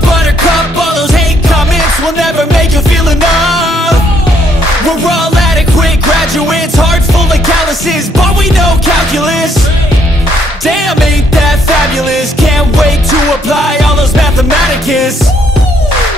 Buttercup, all those hate comments will never make you feel enough. We're all adequate graduates, heart full of calluses But we know calculus. Damn, ain't that fabulous? Can't wait to apply all those mathematicus.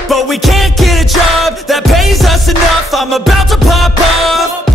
But we can't get a job that pays us enough. I'm about to pop up.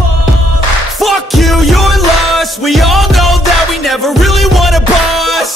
Fuck you, you're lost. We all know that we never really want a boss.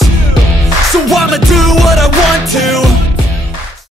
So I'ma do what I want to.